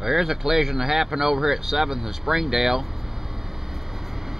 There's a collision that happened over here at 7th and Springdale.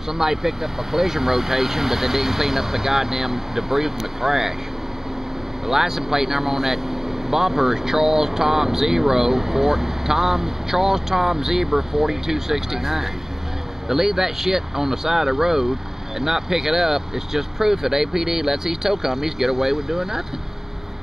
Somebody picked up a collision rotation, but they didn't clean up the goddamn debris from the crash. The license plate number on that bumper is Charles Tom Zero for Tom Charles Tom Zebra 4269. To leave that shit on the side of the road and not pick it up, it's just proof that APD lets these tow companies get away with doing nothing.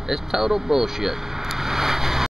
It's total bullshit.